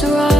was wrong.